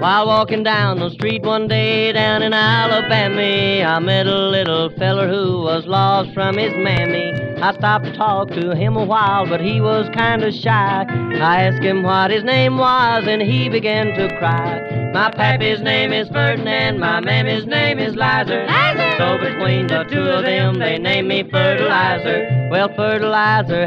While walking down the street one day down in Alabama, I met a little feller who was lost from his mammy. I stopped to talk to him a while, but he was kind of shy. I asked him what his name was, and he began to cry. My pappy's name is Ferdinand, my mammy's name is Lizer. Lizer! So between the two of them, they named me Fertilizer. Well, Fertilizer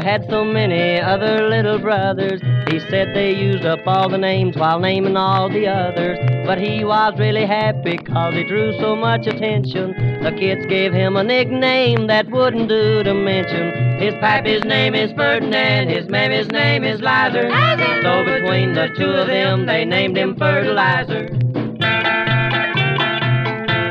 had so many other little brothers. He said they used up all the names while naming all the others. But he was really happy cause he drew so much attention. The kids gave him a nickname that wouldn't do to mention. His pappy's name is Ferdinand, his mammy's name is Lizer. Lizer! So between the two of them, they named him Fertilizer.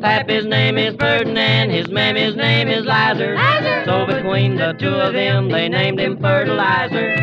Pappy's name is Ferdinand, his mammy's name is Lizer. Lizer! So between the two of them, they named him Fertilizer.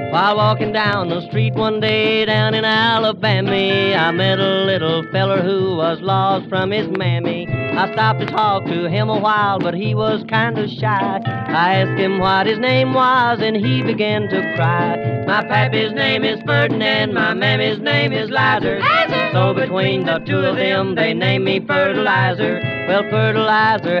While walking down the street one day down in Alabama, I met a little feller who was lost from his mammy. I stopped to talk to him a while, but he was kind of shy. I asked him what his name was, and he began to cry. My pappy's name is Ferdinand, my mammy's name is Lizer. Lizer! So between the two of them, they named me Fertilizer. Well, Fertilizer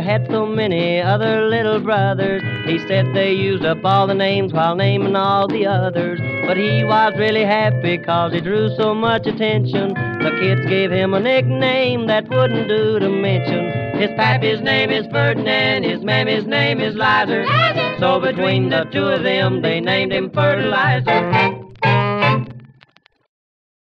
had so many other little brothers. He said they used up all the names while naming all the others. But he was really happy cause he drew so much attention. The kids gave him a nickname that wouldn't do to mention. His pappy's name is Ferdinand, his mammy's name is Lizer. Lizer! So between the two of them, they named him Fertilizer.